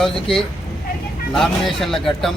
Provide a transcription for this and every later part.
రోజుకి నామినేషన్ల ఘట్టం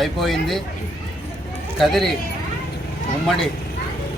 అయిపోయింది. కదిరి ఉమ్మడి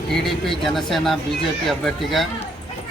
టీడీపీ జనసేన బీజేపీ అభ్యర్థిగా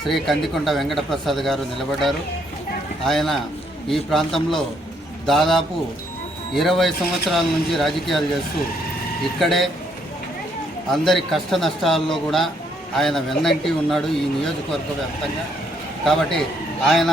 శ్రీ కందికొండ వెంకటప్రసాద్ గారు నిలబడ్డారు. ఆయన ఈ ప్రాంతంలో దాదాపు ఇరవై సంవత్సరాల నుంచి రాజకీయాలు చేస్తూ ఇక్కడే అందరి కష్ట నష్టాల్లో కూడా ఆయన వెన్నంటి ఉన్నాడు ఈ నియోజకవర్గ వ్యాప్తంగా. కాబట్టి ఆయన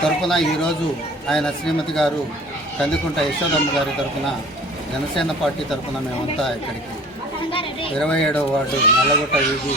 తరపున ఈరోజు ఆయన శ్రీమతి గారు కందికుంట యశోదమ్మ గారి తరపున జనసేన పార్టీ తరపున మేమంతా ఇక్కడికి. ఇరవై ఏడవ వార్డు నల్లగొట్ట వీధి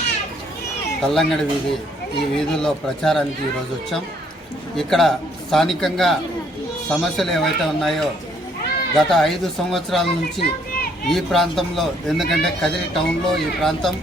కల్లంగడి వీధి ఈ వీధుల్లో ప్రచారానికి ఈరోజు వచ్చాం. ఇక్కడ స్థానికంగా సమస్యలు ఏవైతే ఉన్నాయో గత ఐదు సంవత్సరాల నుంచి ఈ ప్రాంతంలో ఎందుకంటే కదిరి టౌన్లో ఈ ప్రాంతం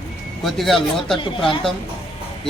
కొద్దిగా లోతట్టు ప్రాంతం.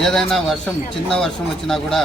ఏదైనా వర్షం చిన్న వర్షం వచ్చినా కూడా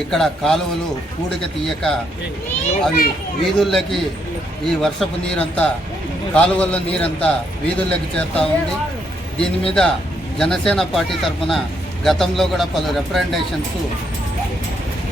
ఇక్కడ కాలువలు కూడిక తీయక అవి వీధుల్లోకి ఈ వర్షపు నీరంతా కాలువల్లో నీరంతా వీధుల్లోకి చేస్తూ ఉంది. దీని మీద జనసేన పార్టీ తరఫున గతంలో కూడా పలు రిప్రజెంటేషన్స్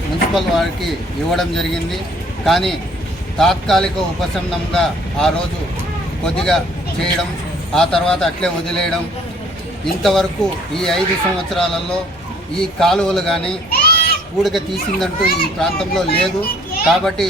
మున్సిపల్ వారికి ఇవ్వడం జరిగింది. కానీ తాత్కాలిక ఉపశమనంగా ఆ రోజు కొద్దిగా చేయడం ఆ తర్వాత అట్లే వదిలేయడం. ఇంతవరకు ఈ ఐదు సంవత్సరాలలో ఈ కాలువలు కానీ కూడిక తీసిందంటూ ఈ ప్రాంతంలో లేదు. కాబట్టి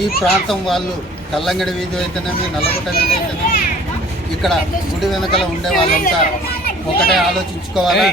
ఈ ప్రాంతం వాళ్ళు కల్లంగడి వీధి అయితేనేమి నల్లగొట్ట వీధి అయితేనేమి ఇక్కడ గుడి వెనకల ఉండే వాళ్ళంతా ఒకటే ఆలోచించుకోవాలా?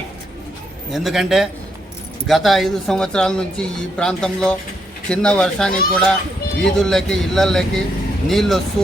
ఎందుకంటే గత ఐదు సంవత్సరాల నుంచి ఈ ప్రాంతంలో చిన్న వర్షానికి కూడా వీధుల్లోకి ఇళ్ళలోకి నీళ్ళు వస్తూ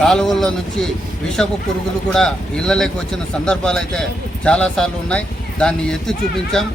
కాలువల్లో నుంచి విషపు పురుగులు కూడా ఇళ్ళలోకి వచ్చిన సందర్భాలు అయితే చాలాసార్లు ఉన్నాయి. దాన్ని ఎత్తి చూపించాం.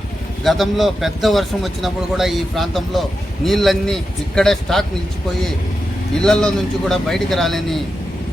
గతంలో పెద్ద వర్షం వచ్చినప్పుడు కూడా ఈ ప్రాంతంలో నీళ్ళన్నీ ఇక్కడే స్టాక్ నిలిచిపోయి ఇళ్ళలో నుంచి కూడా బయటికి రాలేని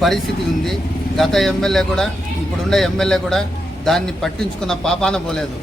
పరిస్థితి ఉంది. గత ఎమ్మెల్యే కూడా ఇప్పుడున్న ఎమ్మెల్యే కూడా దాన్ని పట్టించుకున్న పాపాన పోలేదు.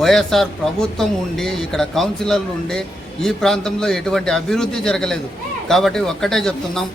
వైఎస్ఆర్ ప్రభుత్వం ఉండి ఇక్కడ కౌన్సిలర్లు ఉండి ఈ ప్రాంతంలో ఎటువంటి అభివృద్ధి జరగలేదు. కాబట్టి ఒక్కటే చెప్తున్నాం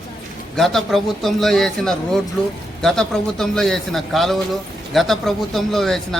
గత ప్రభుత్వంలో వేసిన రోడ్లు గత ప్రభుత్వంలో వేసిన కాలువలు గత ప్రభుత్వంలో వేసిన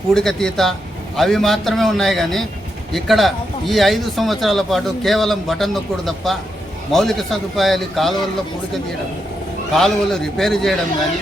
పూడిక తీత అవి మాత్రమే ఉన్నాయి కానీ ఇక్కడ ఈ ఐదు సంవత్సరాల పాటు కేవలం బటన్ నొక్కుడు తప్ప మౌలిక సదుపాయాలు కాలువల్లో పూడిక తీయడం కాలువలు రిపేర్ చేయడం కానీ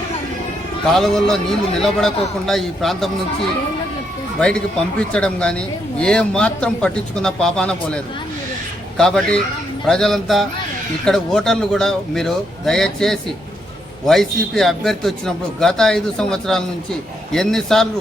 కాలువల్లో నీళ్ళు నిలబడకోకుండా ఈ ప్రాంతం నుంచి బయటికి పంపించడం కానీ ఏ మాత్రం పట్టించుకున్న పాపాన పోలేదు. కాబట్టి ప్రజలంతా ఇక్కడ ఓటర్లు కూడా మీరు దయచేసి వైసీపీ అభ్యర్థి వచ్చినప్పుడు గత ఐదు సంవత్సరాల నుంచి ఎన్నిసార్లు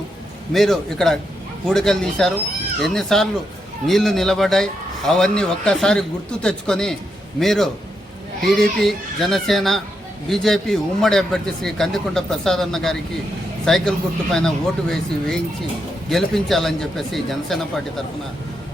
మీరు ఇక్కడ పూడికలు తీశారు. ఎన్నిసార్లు నీళ్ళు నిలబడ్డాయి. అవన్నీ ఒక్కసారి గుర్తు తెచ్చుకొని మీరు టీడీపీ జనసేన బీజేపీ ఉమ్మడి అభ్యర్థి శ్రీ కందికుంట ప్రసాద్ అన్న గారికి సైకిల్ గుర్తు పైన ఓటు వేసి వేయించి గెలిపించాలని చెప్పేసి జనసేన పార్టీ తరఫున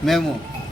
మేము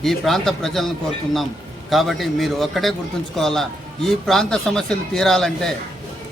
ఈ ప్రాంత ప్రజలను కోరుతున్నాం. కాబట్టి మీరు ఒక్కటే గుర్తుంచుకోవాలా? ఈ ప్రాంత సమస్యలు తీరాలంటే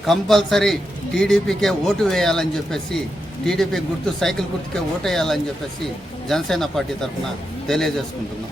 కంపల్సరీ టీడీపీకే ఓటు వేయాలని చెప్పేసి టీడీపీ గుర్తు సైకిల్ గుర్తుకే ఓటేయాలని చెప్పేసి జనసేన పార్టీ తరఫున తెలియజేసుకుంటున్నాం.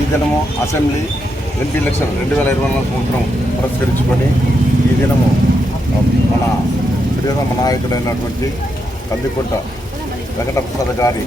ఈ దినము అసెంబ్లీ ఎంపీ ఎలక్షన్ రెండు వేల ఇరవై నాలుగు సంవత్సరం పురస్కరించుకొని ఈ దినము మన శ్రీరామ నాయకుడైనటువంటి కందికొట్ట వెంకటప్రసాద్ గారి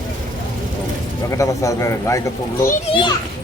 వెంకటప్రసాద్ గారి నాయకత్వంలో ఈ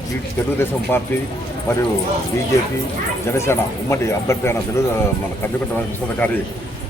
ఈ తెలుగుదేశం పార్టీ మరియు బీజేపీ జనసేన ఉమ్మడి అభ్యర్థి అయిన తెలుగు మన కందికొట్ట వెంకటప్రసాద్ గారి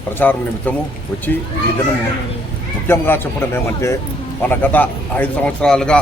ప్రచారం నిమిత్తము వచ్చి ఈ దినము ముఖ్యంగా చెప్పడం ఏమంటే మన గత ఐదు సంవత్సరాలుగా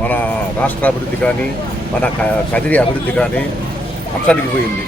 మన రాష్ట్ర అభివృద్ధి కానీ మన కదిరి అభివృద్ధి కానీ అచ్చడికి పోయింది.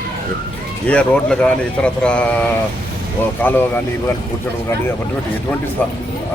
ఏ రోడ్లు కానీ ఇతరత్ర కాలువ కానీ ఇవి కానీ పూడ్చడం కానీ అటువంటి ఎటువంటి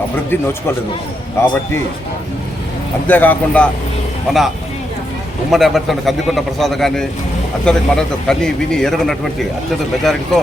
అభివృద్ధి నోచుకోలేదు. కాబట్టి అంతేకాకుండా మన ఉమ్మడి అభ్యర్థులు కందికొండ ప్రసాద్ కానీ అత్యధిక మద్దతు కని విని ఎరుగున్నటువంటి అత్యధిక మెజారిటీతో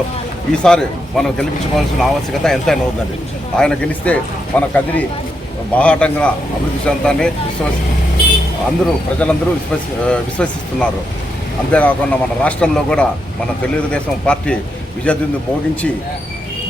ఈసారి మనం గెలిపించుకోవాల్సిన ఆవశ్యకత ఎంతైనా ఉందండి. ఆయన గెలిస్తే మన కదిరి బాహాటంగా అభివృద్ధి చెందాన్ని విశ్వసి అందరూ ప్రజలందరూ విశ్వసి విశ్వసిస్తున్నారు. అంతేకాకుండా మన రాష్ట్రంలో కూడా మన తెలుగుదేశం పార్టీ విజయదుందు భోగించి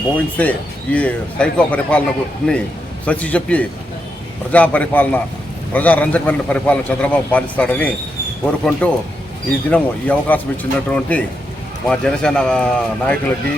భోగిస్తే ఈ సైకో పరిపాలనని సచి చెప్పి ప్రజా పరిపాలన ప్రజారంజకమైన పరిపాలన చంద్రబాబు పాలిస్తాడని కోరుకుంటూ ఈ దినం ఈ అవకాశం ఇచ్చినటువంటి మా జనసేన నాయకులకి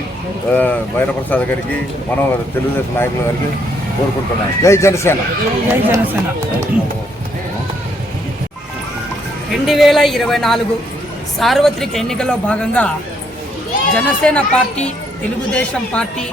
వైరప్రసాద్ గారికి మనోహర్ తెలుగుదేశం నాయకుల గారికి కోరుకుంటున్నాను. జై జనసేన. జై జనసేన. రెండు వేల ఇరవై నాలుగు సార్వత్రిక ఎన్నికల్లో భాగంగా జనసేన పార్టీ తెలుగుదేశం పార్టీ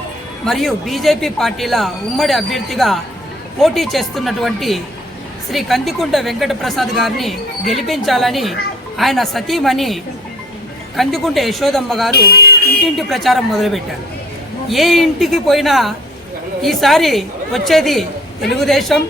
మరియు బీజేపీ పార్టీల ఉమ్మడి అభ్యర్థిగా పోటీ చేస్తున్నటువంటి శ్రీ కందికుంట వెంకట ప్రసాద్ గారిని గెలిపించాలని ఆయన సతీమణి కందికుంట యశోదమ్మ గారు ఇంటింటి ప్రచారం మొదలుపెట్టారు. ఏ ఇంటికి పోయినా ఈసారి వచ్చేది తెలుగుదేశం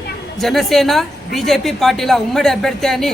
జనసేన బీజేపీ పార్టీల ఉమ్మడి అభ్యర్థి అని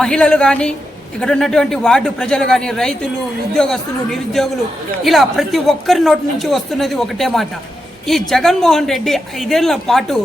మహిళలు కానీ ఇక్కడ ఉన్నటువంటి వార్డు ప్రజలు కానీ రైతులు ఉద్యోగస్తులు నిరుద్యోగులు ఇలా ప్రతి ఒక్కరి నోటి నుంచి వస్తున్నది ఒకటే మాట. ఈ జగన్మోహన్ రెడ్డి ఐదేళ్ళ పాటు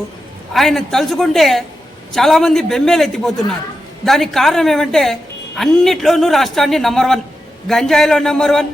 ఆయన తలుచుకుంటే చాలామంది బెమ్మేలెత్తిపోతున్నారు. దానికి కారణం ఏమంటే అన్నిట్లోనూ రాష్ట్రాన్ని నంబర్ వన్ గంజాయిలో నంబర్ వన్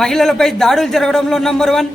మహిళలపై దాడులు జరగడంలో నంబర్ వన్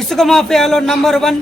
ఇసుక మాఫియాలో నంబర్ వన్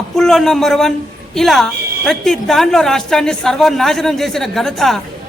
అప్పుల్లో నంబర్ వన్ ఇలా ప్రతి దాంట్లో రాష్ట్రాన్ని సర్వనాశనం చేసిన ఘనత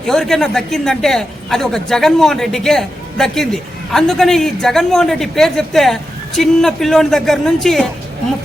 ఎవరికైనా దక్కిందంటే అది ఒక జగన్మోహన్ రెడ్డికే దక్కింది. అందుకని ఈ జగన్మోహన్ రెడ్డి పేరు చెప్తే చిన్న పిల్లోని దగ్గర నుంచి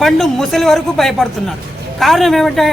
పండు ముసలి వరకు భయపడుతున్నారు కారణం ఏమంటే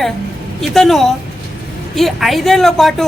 ఇతను ఈ ఐదేళ్ళ పాటు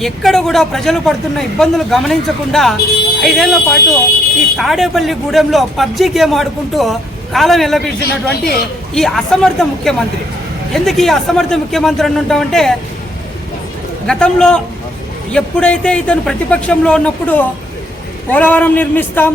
ఎక్కడ కూడా ప్రజలు పడుతున్న ఇబ్బందులు గమనించకుండా ఐదేళ్ళ పాటు ఈ తాడేపల్లి గూడెంలో పబ్జి గేమ్ ఆడుకుంటూ కాలం వెళ్ళబిడిచినటువంటి ఈ అసమర్థ ముఖ్యమంత్రి. ఎందుకు ఈ అసమర్థ ముఖ్యమంత్రి అని ఉంటామంటే గతంలో ఎప్పుడైతే ఇతను ప్రతిపక్షంలో ఉన్నప్పుడు పోలవరం నిర్మిస్తాం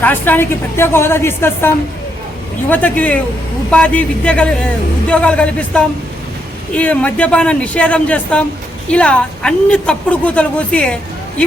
రాష్ట్రానికి ప్రత్యేక హోదా తీసుకొస్తాం యువతకి ఉపాధి విద్య కల్ ఉద్యోగాలు కల్పిస్తాం ఈ మద్యపాన నిషేధం చేస్తాం ఇలా అన్ని తప్పుడు కూతలు కూసి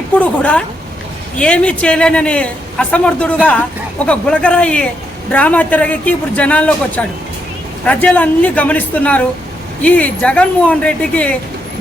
ఇప్పుడు కూడా ఏమీ చేయలేనని అసమర్థుడుగా ఒక గులకరాయి డ్రామా తిరగకి ఇప్పుడు జనాల్లోకి వచ్చాడు. ప్రజలు గమనిస్తున్నారు. ఈ జగన్మోహన్ రెడ్డికి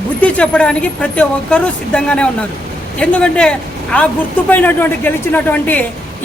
బుద్ధి చెప్పడానికి ప్రతి ఒక్కరూ సిద్ధంగానే ఉన్నారు. ఎందుకంటే ఆ గుర్తుపైనటువంటి గెలిచినటువంటి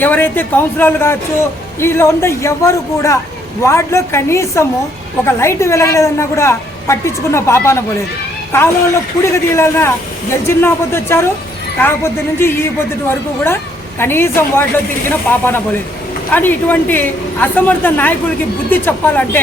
ఎవరైతే కౌన్సిలర్లు కావచ్చు వీళ్ళు ఉన్న ఎవరు కూడా వార్డులో కనీసము ఒక లైట్ వెలగలేదన్నా కూడా పట్టించుకున్న పాపాన పోలేదు. కాలంలో కూడిక తీయాలన్నా గెలిచిన పొద్దు వచ్చారు. కాకపోతే నుంచి ఈ పొద్దుటి వరకు కూడా కనీసం వాటిలో తిరిగిన పాపాన పోలేదు కానీ ఇటువంటి అసమర్థ నాయకులకి బుద్ధి చెప్పాలంటే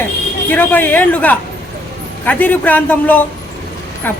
ఇరవై ఏళ్ళుగా కదిరి ప్రాంతంలో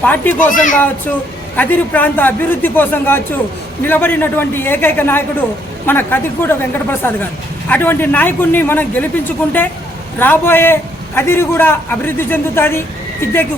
పార్టీ కోసం కావచ్చు కదిరి ప్రాంత అభివృద్ధి కోసం కావచ్చు నిలబడినటువంటి ఏకైక నాయకుడు మన కదిగూడ వెంకటప్రసాద్ గారు. అటువంటి నాయకుడిని మనం గెలిపించుకుంటే రాబోయే కదిరి కూడా అభివృద్ధి చెందుతుంది. విద్యకు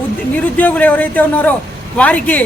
ఉద్- నిరుద్యోగులు ఎవరైతే ఉన్నారో వారికి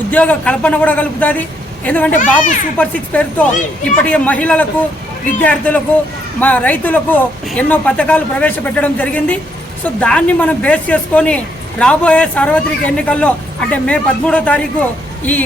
ఉద్యోగ కల్పన కూడా కలుపుతుంది ఎందుకంటే బాబు సూపర్ సిక్స్ పేరుతో ఇప్పటికే మహిళలకు విద్యార్థులకు మా రైతులకు ఎన్నో పథకాలు ప్రవేశపెట్టడం జరిగింది. సో దాన్ని మనం బేస్ చేసుకొని రాబోయే సార్వత్రిక ఎన్నికల్లో అంటే మే పదమూడో తారీఖు ఈ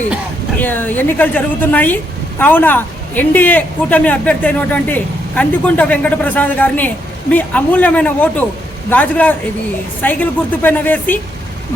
ఎన్నికలు జరుగుతున్నాయి. కావున ఎన్డీఏ కూటమి అభ్యర్థి అయినటువంటి కందికుంట వెంకటప్రసాద్ గారిని మీ అమూల్యమైన ఓటు గాజుగా ఇది సైకిల్ గుర్తుపైన వేసి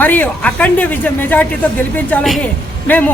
మరియు అఖండ విజయ మెజార్టీతో గెలిపించాలని మేము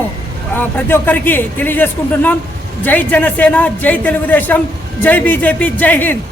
ప్రతి ఒక్కరికి తెలియజేసుకుంటున్నాం. జై జనసేన జై తెలుగుదేశం జై బీజేపీ జై హింద్.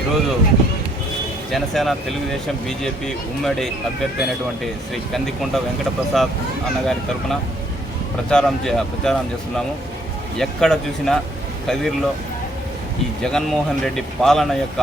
ఈరోజు జనసేన తెలుగుదేశం బీజేపీ ఉమ్మడి అభ్యర్థి అయినటువంటి శ్రీ కందికుంట వెంకటప్రసాద్ అన్నగారి తరఫున ప్రచారం చే ప్రచారం చేస్తున్నాము. ఎక్కడ చూసినా కదిరిలో ఈ జగన్మోహన్ రెడ్డి పాలన యొక్క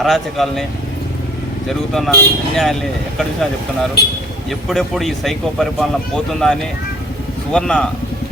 అరాచకాల్ని జరుగుతున్న అన్యాయాల్ని ఎక్కడ చూసినా చెప్తున్నారు. ఎప్పుడెప్పుడు ఈ సైకో పరిపాలన పోతుందా అని సువర్ణ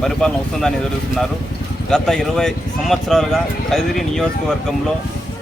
పరిపాలన వస్తుందని ఎదురుస్తున్నారు గత ఇరవై సంవత్సరాలుగా కదిరి నియోజకవర్గంలో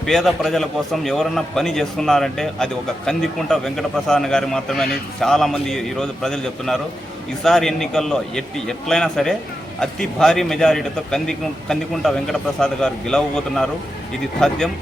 పేద ప్రజల కోసం ఎవరన్నా పని చేస్తున్నారంటే అది ఒక కందికుంట వెంకటప్రసాద్ గారి మాత్రమే అని చాలామంది ఈరోజు ప్రజలు చెప్తున్నారు. ఈసారి ఎన్నికల్లో ఎట్టి ఎట్లయినా సరే అతి భారీ మెజారిటీతో కంది కందికుంట వెంకటప్రసాద్ గారు గెలవబోతున్నారు. ఇది తథ్యం.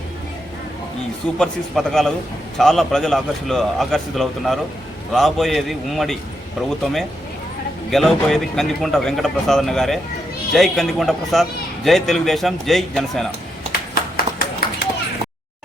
ఈ సూపర్ సిక్స్ పథకాలు చాలా ప్రజలు ఆకర్షితులు ఆకర్షితులవుతున్నారు. రాబోయేది ఉమ్మడి ప్రభుత్వమే. గెలవబోయేది కందికుంట వెంకట ప్రసాద్ అన్న గారే. జై కందికుంట ప్రసాద్. జై తెలుగుదేశం. జై జనసేన.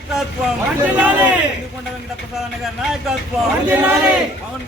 కందికుంట వెంకట ప్రసాద్ అన్న గారి నాయకత్వం.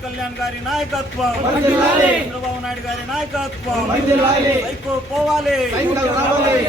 కళ్యాణ్ గారి నాయకత్వం. చంద్రబాబు నాయుడు గారి నాయకత్వం. సైకో పోవాలి.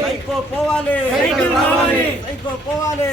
సైకో పోవాలి.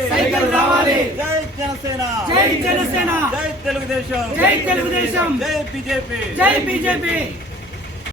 సైకో పోవాలి. జై జనసేన. జై జనసేన. జై తెలుగుదేశం. జై తెలుగుదేశం. జై బీజేపీ. జై బీజేపీ.